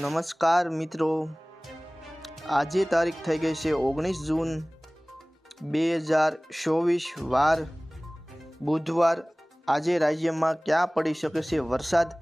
નમસ્કાર મિત્રો. આજે તારીખ થઈ ગઈ છે ઓગણીસ જૂન બે હજાર ચોવીસ વાર. બુધવાર આજે રાજ્યમાં ક્યાં પડી શકે છે વરસાદ?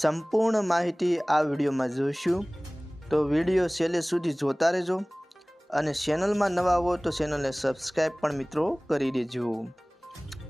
સંપૂર્ણ માહિતી આ વિડીયોમાં જોઈશું. તો વીડિયો છેલ્લે સુધી જોતા રહેજો અને ચેનલમાં નવા હો તો ચેનલને સબસ્ક્રાઈબ પણ મિત્રો કરી દેજો.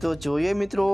તો જોઈએ મિત્રો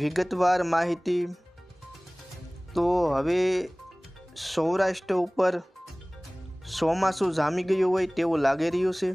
વિગતવાર માહિતી. તો હવે સૌરાષ્ટ્ર ઉપર ચોમાસું જામી ગયું હોય તેવું લાગી રહ્યું છે.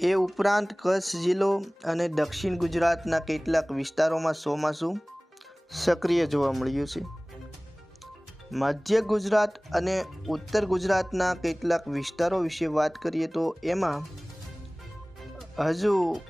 એ ઉપરાંત કચ્છ જિલ્લો અને દક્ષિણ ગુજરાતના કેટલાક વિસ્તારોમાં ચોમાસું સક્રિય જોવા મળ્યું છે. મધ્ય ગુજરાત અને ઉત્તર ગુજરાતના કેટલાક વિસ્તારો વિશે વાત કરીએ તો એમાં હજુ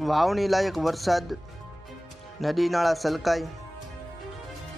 વાવણી લાયક વરસાદ, નદી નાળા સલકાય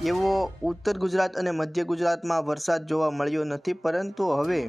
એવો ઉત્તર ગુજરાત અને મધ્ય ગુજરાતમાં વરસાદ જોવા મળ્યો નથી, પરંતુ હવે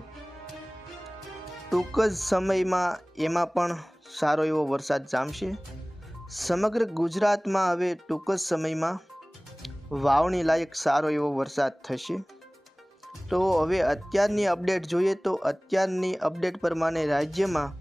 ટૂંક જ સમયમાં એમાં પણ સારો એવો વરસાદ જામશે. સમગ્ર ગુજરાતમાં હવે ટૂંક જ સમયમાં વાવણી લાયક સારો એવો વરસાદ થશે. તો હવે અત્યારની અપડેટ જોઈએ તો અત્યારની અપડેટ પ્રમાણે રાજ્યમાં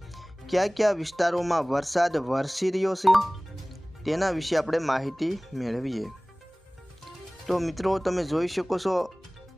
કયા કયા વિસ્તારોમાં વરસાદ વરસી રહ્યો છે, તેના વિશે આપણે માહિતી મેળવીએ. તો મિત્રો તમે જોઈ શકો છો,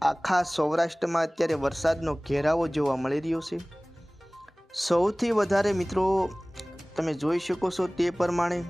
આખા સૌરાષ્ટ્રમાં અત્યારે વરસાદનો ઘેરાવો જોવા મળી રહ્યો છે. સૌથી વધારે મિત્રો તમે જોઈ શકો છો તે પ્રમાણે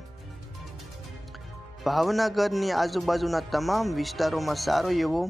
ભાવનગરની આજુબાજુના તમામ વિસ્તારોમાં સારો એવો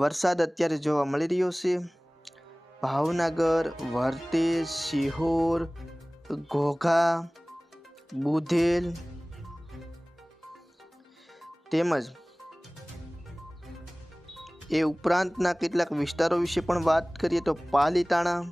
વરસાદ અત્યારે જોવા મળી રહ્યો છે. ભાવનગર, વર્તેજ સિહોર ઘોઘા, બુધેલ તેમજ એ ઉપરાંતના કેટલાક વિસ્તારો વિશે પણ વાત કરીએ તો પાલીતાણા.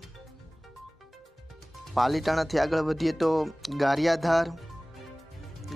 પાલીતાણાથી આગળ વધીએ તો ગારિયાધાર.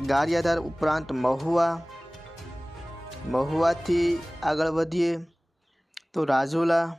ગારિયાધાર ઉપરાંત મહુવા. મહુવાથી આગળ વધીએ તો રાજુલા,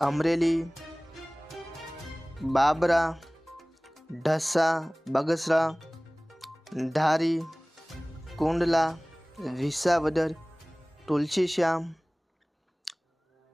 અમરેલી, બાબરા, ઢસા, બગસરા, ધારી, કુંડલા, વિસાવદર, તુલસીશ્યામ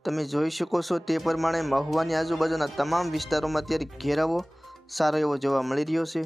તમે જોઈ શકો છો તે પ્રમાણે મહુવાની આજુબાજુના તમામ વિસ્તારોમાં અત્યારે ઘેરાવો સારો એવો જોવા મળી રહ્યો છે.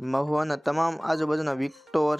મહુવાના તમામ આજુબાજુના વિક્ટોર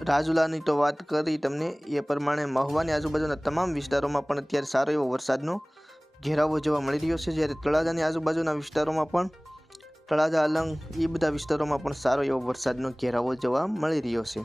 રાજુલાની તો વાત કરી તમને, એ પ્રમાણે મહુવાની આજુબાજુના તમામ વિસ્તારોમાં પણ અત્યારે સારો એવો વરસાદનો ઘેરાવો જોવા મળી રહ્યો છે. જ્યારે તળાજાની આજુબાજુના વિસ્તારોમાં પણ, તળાજા અલંગ એ બધા વિસ્તારોમાં પણ સારો એવો વરસાદનો ઘેરાવો જોવા મળી રહ્યો છે.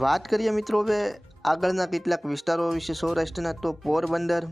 વાત કરીએ મિત્રો હવે આગળના કેટલાક વિસ્તારો વિશે સૌરાષ્ટ્રના તો પોરબંદર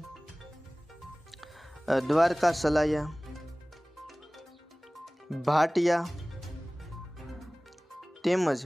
દ્વારકા સલાયા, ભાટિયા તેમજ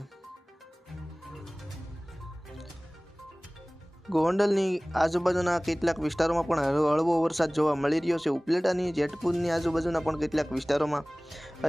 ગોંડલની આજુબાજુના કેટલાક વિસ્તારોમાં પણ હળવો વરસાદ જોવા મળી રહ્યો છે. ઉપલેટાની જેતપુરની આજુબાજુના પણ કેટલાક વિસ્તારોમાં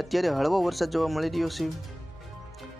અત્યારે હળવો વરસાદ જોવા મળી રહ્યો છે.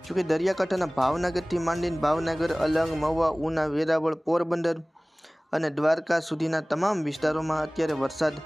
જોકે દરિયાકાંઠાના ભાવનગરથી માંડીને ભાવનગર, અલંગ, મહુવા, ઉના, વેરાવળ, પોરબંદર અને દ્વારકા સુધીના તમામ વિસ્તારોમાં અત્યારે વરસાદ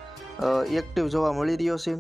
એક્ટિવ જોવા મળી રહ્યો છે.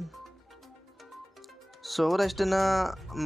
સૌરાષ્ટ્રના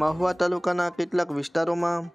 મહુવા તાલુકાના કેટલાક વિસ્તારોમાં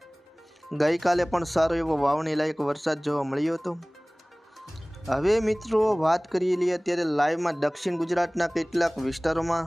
ગઈકાલે પણ સારો એવો વાવણી લાયક વરસાદ જોવા મળ્યો હતો. હવે મિત્રો વાત કરી લઈએ અત્યારે લાઈવમાં દક્ષિણ ગુજરાતના કેટલાક વિસ્તારોમાં.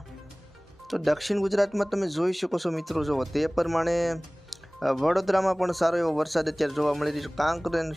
તો દક્ષિણ ગુજરાતમાં તમે જોઈ શકો છો મિત્રો જો તે પ્રમાણે વડોદરામાં પણ સારો એવો વરસાદ અત્યારે જોવા મળી રહ્યો છે. કાંકરેન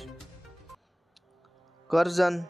કરજણ,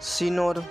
સિનોર,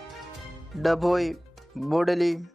ડભોઈ, બોડેલી,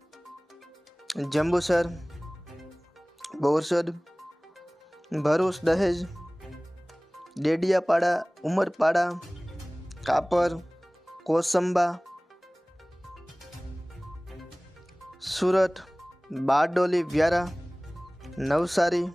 જંબુસર બોરસદ ભરૂચ, દહેજ, ડેડિયાપાડા, ઉમરપાડા, કાપર, કોસંબા, સુરત, બારડોલી, વ્યારા, નવસારી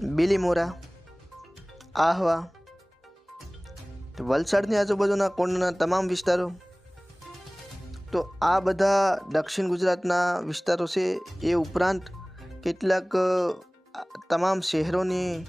બિલીમોરા આહવા, વલસાડની આજુબાજુના કોણના તમામ વિસ્તારો. તો આ બધા દક્ષિણ ગુજરાતના વિસ્તારો છે એ ઉપરાંત કેટલાક તમામ શહેરોની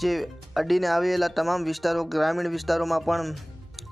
જે અડીને આવેલા તમામ વિસ્તારો, ગ્રામીણ વિસ્તારોમાં પણ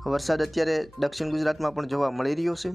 વરસાદ અત્યારે દક્ષિણ ગુજરાતમાં પણ જોવા મળી રહ્યો છે.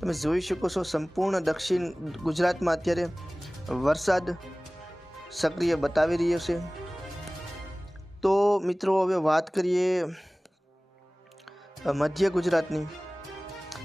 તમે જોઈ શકો છો સંપૂર્ણ દક્ષિણ ગુજરાતમાં અત્યારે વરસાદ સક્રિય બતાવી રહ્યો છે. તો મિત્રો, હવે વાત કરીએ મધ્ય ગુજરાતની.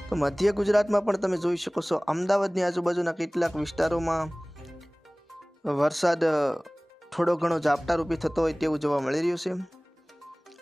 તો મધ્ય ગુજરાતમાં પણ તમે જોઈ શકો છો, અમદાવાદની આજુબાજુના કેટલાક વિસ્તારોમાં વરસાદ થોડો ઘણો ઝાપટારૂપે થતો હોય તેવું જોવા મળી રહ્યું છે.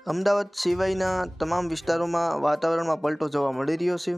અમદાવાદ સિવાયના તમામ વિસ્તારોમાં વાતાવરણમાં પલટો જોવા મળી રહ્યો છે.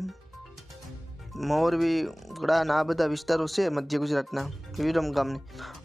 મોરબી ગળાના આ બધા વિસ્તારો છે મધ્ય ગુજરાતના, વિરમ ગામની.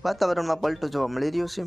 વાતાવરણમાં પલટો જોવા મળી રહ્યો છે.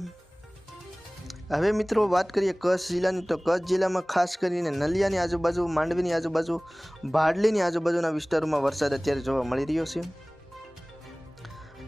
હવે મિત્રો વાત કરીએ કચ્છ જિલ્લાની. તો કચ્છ જિલ્લામાં ખાસ કરીને નલિયાની આજુબાજુ, માંડવીની આજુબાજુ, ભાડલીની આજુબાજુના વિસ્તારોમાં વરસાદ અત્યારે જોવા મળી રહ્યો છે.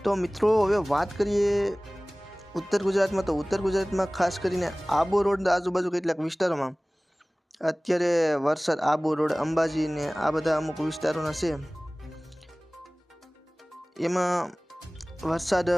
તો મિત્રો હવે વાત કરીએ ઉત્તર ગુજરાતમાં. તો ઉત્તર ગુજરાતમાં ખાસ કરીને આબુ રોડ આજુબાજુ કેટલાક વિસ્તારોમાં અત્યારે વરસાદ, આબુ રોડ, અંબાજી ને આ બધા અમુક વિસ્તારોના છે. એમાં વરસાદ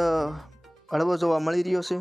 હળવો જોવા મળી રહ્યો છે.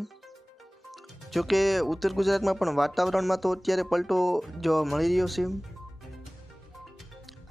જોકે ઉત્તર ગુજરાતમાં પણ વાતાવરણમાં તો અત્યારે પલટો જોવા મળી રહ્યો છે.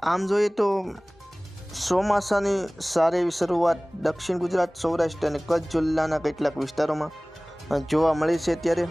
આમ જોઈએ તો ચોમાસાની સારી એવી શરૂઆત દક્ષિણ ગુજરાત, સૌરાષ્ટ્ર અને કચ્છ જિલ્લાના કેટલાક વિસ્તારોમાં જોવા મળી છે અત્યારે.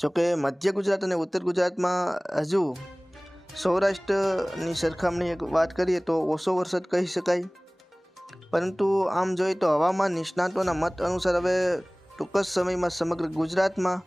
જોકે મધ્ય ગુજરાત અને ઉત્તર ગુજરાતમાં હજુ સૌરાષ્ટ્રની સરખામણી વાત કરીએ તો ઓછો વરસાદ કહી શકાય. પરંતુ આમ જોઈએ તો હવામાન નિષ્ણાતોના મત અનુસાર હવે ટૂંક જ સમયમાં સમગ્ર ગુજરાતમાં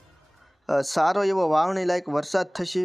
સારો એવો વાવણી લાયક વરસાદ થશે.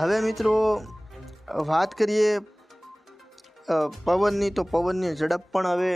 હવે મિત્રો, વાત કરીએ પવનની તો પવનની ઝડપ પણ હવે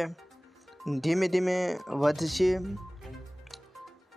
ધીમે ધીમે વધશે.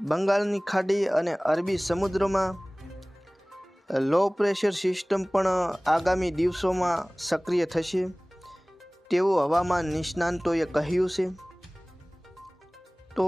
બંગાળની ખાડી અને અરબી સમુદ્રમાં લો પ્રેશર સિસ્ટમ પણ આગામી દિવસોમાં સક્રિય થશે. તેવું હવામાન નિષ્ણાંતોએ કહ્યું છે. તો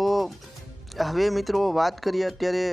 હવે મિત્રો વાત કરીએ અત્યારે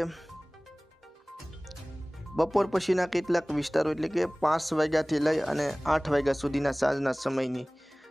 બપોર પછીના કેટલાક વિસ્તારો એટલે કે પાંચ વાગ્યાથી લઈ અને આઠ વાગ્યા સુધીના સાંજના સમયની.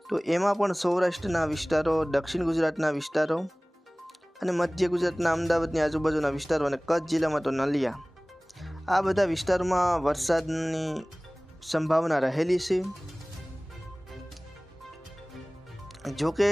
તો એમાં પણ સૌરાષ્ટ્રના વિસ્તારો, દક્ષિણ ગુજરાતના વિસ્તારો અને મધ્ય ગુજરાતના અમદાવાદની આજુબાજુના વિસ્તારો અને કચ્છ જિલ્લામાં તો નલિયા. આ બધા વિસ્તારોમાં વરસાદની સંભાવના રહેલી છે. જોકે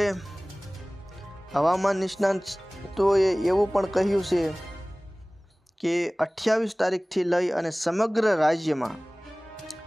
હવામાન નિષ્ણાંતોએ એવું પણ કહ્યું છે કે અઠ્યાવીસ તારીખથી લઈ અને સમગ્ર રાજ્યમાં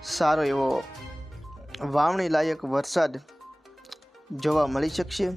સારો એવો વાવણી લાયક વરસાદ જોવા મળી શકશે.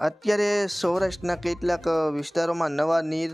અત્યારે સૌરાષ્ટ્રના કેટલાક વિસ્તારોમાં નવા નીર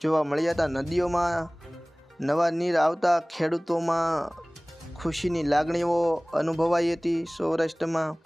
જોવા મળ્યા હતા. નદીઓમાં નવા નીર આવતા ખેડૂતોમાં ખુશીની લાગણીઓ અનુભવાઈ હતી સૌરાષ્ટ્રમાં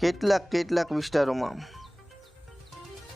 કેટલાક કેટલાક વિસ્તારોમાં.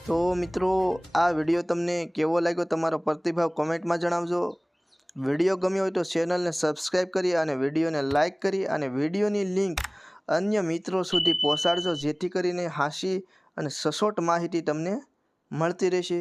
તો મિત્રો, આ વીડિયો તમને કેવો લાગ્યો તમારો પ્રતિભાવ કોમેન્ટમાં જણાવજો. વીડિયો ગમ્યો હોય તો ચેનલને સબસ્ક્રાઈબ કરી અને વિડીયોને લાઇક કરી અને વિડીયોની લિંક અન્ય મિત્રો સુધી પહોંચાડજો, જેથી કરીને હાંસી અને સચોટ માહિતી તમને મળતી રહેશે.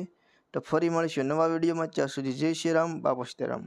તો ફરી મળીશું નવા વિડીયોમાં. ત્યાં સુધી જય શ્રી રામ, બાપા સીતારામ.